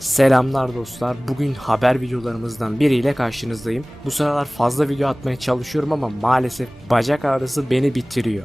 Selamlar dostlar. Bugün haber videolarımızdan biriyle karşınızdayım. Bu sıralar fazla video atmaya çalışıyorum ama maalesef bacak ağrısı beni bitiriyor.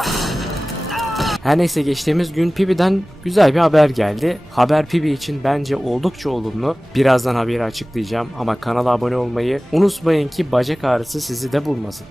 Her neyse geçtiğimiz gün Pibi'den güzel bir haber geldi. Haber Pibi için bence oldukça olumlu. Birazdan haberi açıklayacağım ama kanala abone olmayı unutmayın ki bacak ağrısı sizi de bulmasın.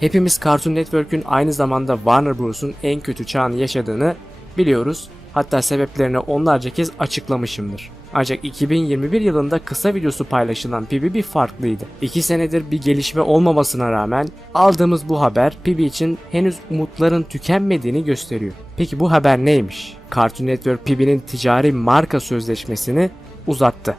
Hepimiz Cartoon Network'ün aynı zamanda Warner Bros'un en kötü çağını yaşadığını biliyoruz. Hatta sebeplerini onlarca kez açıklamışımdır. Ancak 2021 yılında kısa videosu paylaşılan Pibi bir farklıydı. 2 senedir bir gelişme olmamasına rağmen aldığımız bu haber Pibi için henüz umutların tükenmediğini gösteriyor. Peki bu haber neymiş? Cartoon Network Pibi'nin ticari marka sözleşmesini uzattı.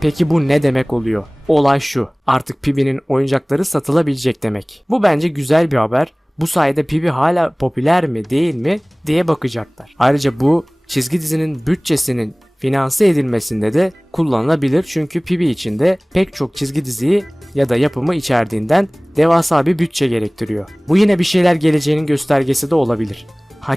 Peki bu ne demek oluyor? Olay şu. Artık Pibi'nin oyuncakları satılabilecek demek. Bu bence güzel bir haber. Bu sayede Pibi hala popüler mi değil mi diye bakacaklar. Ayrıca bu çizgi dizinin bütçesinin finanse edilmesinde de kullanılabilir. Çünkü Pibi içinde pek çok çizgi diziyi ya da yapımı içerdiğinden devasa bir bütçe gerektiriyor. Bu yine bir şeyler geleceğinin göstergesi de olabilir. Ha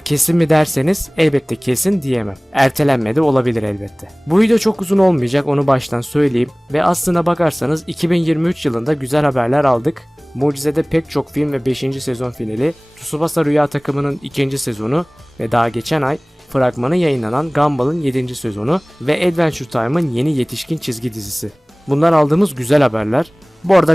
kesin mi derseniz elbette kesin diyemem. Ertelenme de olabilir elbette. Bu video çok uzun olmayacak onu baştan söyleyeyim. Ve aslına bakarsanız 2023 yılında güzel haberler aldık. Mucize'de pek çok film ve 5. sezon finali, Tsubasa Rüya takımının 2. sezonu ve daha geçen ay fragmanı yayınlanan Gumball'ın 7. sezonu ve Adventure Time'ın yeni yetişkin çizgi dizisi. Bunlar aldığımız güzel haberler. Bu arada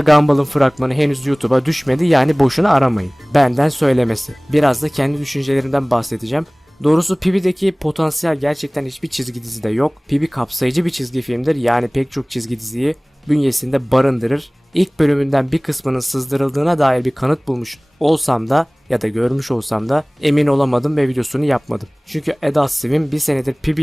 Gumball'ın fragmanı henüz YouTube'a düşmedi yani boşuna aramayın. Benden söylemesi. Biraz da kendi düşüncelerimden bahsedeceğim. Doğrusu Pibi'deki potansiyel gerçekten hiçbir çizgi dizide yok. Pibi kapsayıcı bir çizgi filmdir yani pek çok çizgi diziyi bünyesinde barındırır. İlk bölümünden bir kısmının sızdırıldığına dair bir kanıt bulmuş olsam da ya da görmüş olsam da emin olamadım ve videosunu yapmadım. Çünkü Adult Swim bir senedir Pibi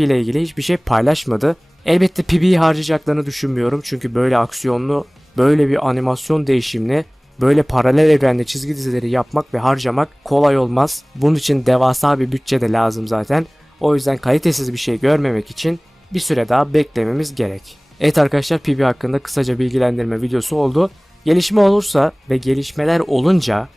ile ilgili hiçbir şey paylaşmadı. Elbette Pibi'yi harcayacaklarını düşünmüyorum çünkü böyle aksiyonlu, böyle bir animasyon değişimli, böyle paralel evrende çizgi dizileri yapmak ve harcamak kolay olmaz. Bunun için devasa bir bütçe de lazım zaten. O yüzden kalitesiz bir şey görmemek için bir süre daha beklememiz gerek. Evet arkadaşlar PB hakkında kısaca bilgilendirme videosu oldu. Gelişme olursa ve gelişmeler olunca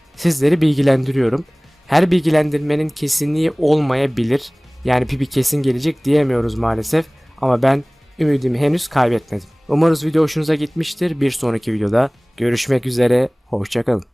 sizleri bilgilendiriyorum. Her bilgilendirmenin kesinliği olmayabilir. Yani PB kesin gelecek diyemiyoruz maalesef. Ama ben ümidimi henüz kaybetmedim. Umarız video hoşunuza gitmiştir. Bir sonraki videoda görüşmek üzere. Hoşçakalın.